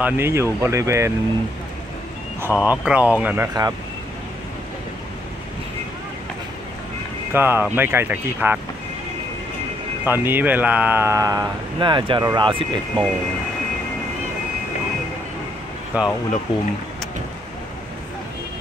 ตอนนี้อยู่บริเวณหอกรองอนะครับ ก็ไม่ไกลจากที่พัก ตอนนี้เวลาน่าจะราวๆ11 โมง ก็อุณหภูมิ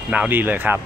หนาวดีเลยครับ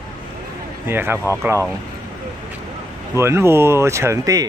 นี่ครับหอกรองหวนวูเฉิงตี้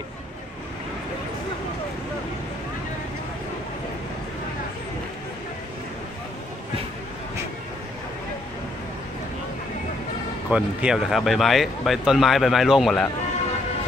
คนเพียบเลยครับใบไม้ใบต้นไม้ใบไม้ร่วงหมดแล้ว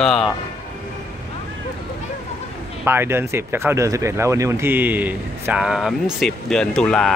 ก็ปลายเดือน 10 จะเข้าเดือน 11 แล้ววันนี้วันที่ 30 เดือนตุลา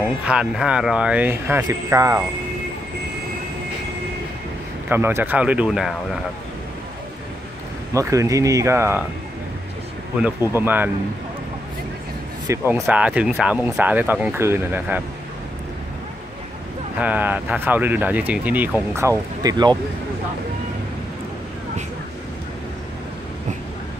2559กำลังจะเข้าฤดูหนาวนะครับ เมื่อคืนที่นี่ก็อุณหภูมิประมาณ 10 องศาถึง 3 องศาในตอนกลางคืนนะนะครับ ถ้าถ้าเข้าฤดูหนาวจริงๆ ที่นี่คงเข้าติดลบ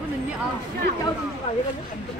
不能捏啊，一掉进去把这个就很重。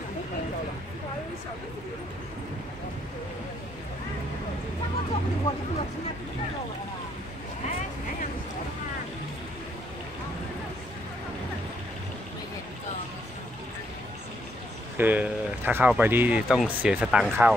คือถ้าเข้าไปที่ต้องเสียสตังค์เข้า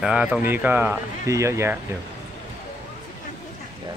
แล้วตรงนี้ก็ที่เยอะแยะอยู่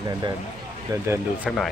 เดินเดินเดินเดินดูสักหน่อย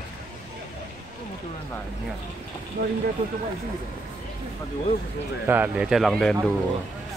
ก็เดี๋ยวจะลองเดินดู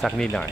สักนิดหน่อย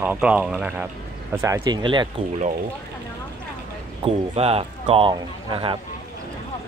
หอกลองนะครับ ภาษาจีนก็เรียกกู่โหล กู่ก็กองนะครับ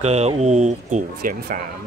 เกออูกู่เสียงสาม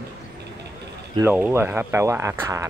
โหลอะครับแปลว่าอาคาร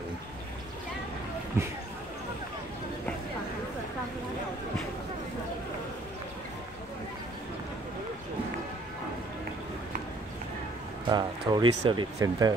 ก็ Tourist Service Center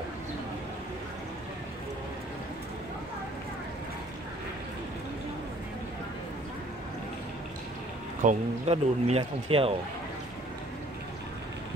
คงก็ดูมีนักท่องเที่ยว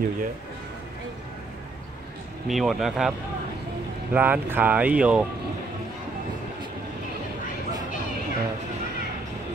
อยู่เยอะ มีหมดนะครับ ร้านขายโยก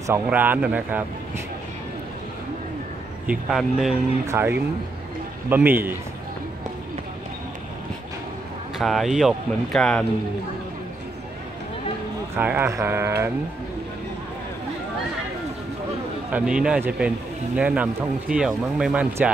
สองร้านนะนะครับ อีกอันหนึ่งขายบะหมี่ ขายหยกเหมือนกัน ขายอาหาร อันนี้น่าจะเป็นแนะนำท่องเที่ยวมั้งไม่มั่นใจ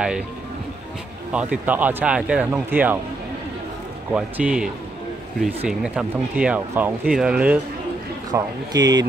อ๋อติดต่ออ๋อใช่แนะนำท่องเที่ยวกัวจี้หรือสิงห์นะนำท่องเที่ยวของที่ระลึกของกิน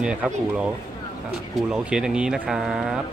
เนี่ยครับกูโหลกูโหลเขียนอย่างนี้นะครับ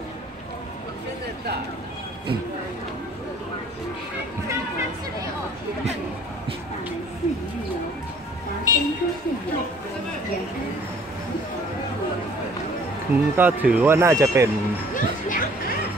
ก็ถือว่าน่าจะเป็น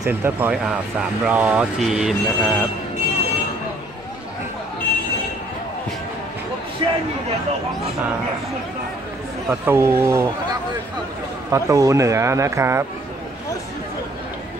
เซ็นเตอร์พอยต์อ่าวสามล้อจีนนะครับประตู ประตูเหนือนะครับ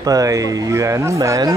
เป่ยเหวียนเหมือน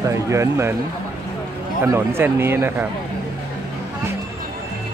เป่ยเหวียนเหมือนถนนเส้นนี้นะครับ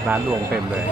ร้านรวงเต็มเลย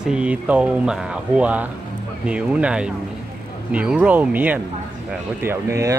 ซีโตหมาหัวหนิวในหนิวโรเมียนก๋วยเตี๋ยวเนื้อ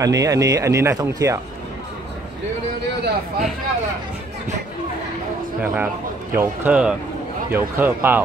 อันนี้อันนี้อันนี้นักท่องเที่ยวนะครับโยเคอร์โยเคอร์เป้า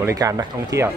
บริการนักท่องเที่ยว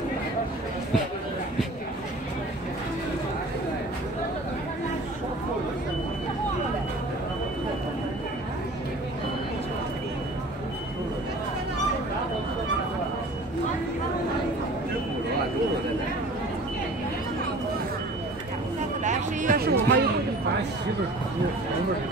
媳妇儿后面是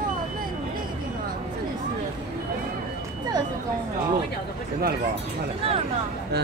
哇，那你那个地方，这里是，这个是钟楼，在那里吧？那里。那儿呢？嗯。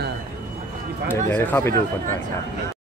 เดี๋ยวเดี๋ยวจะเข้าไปดูก่อนนะครับ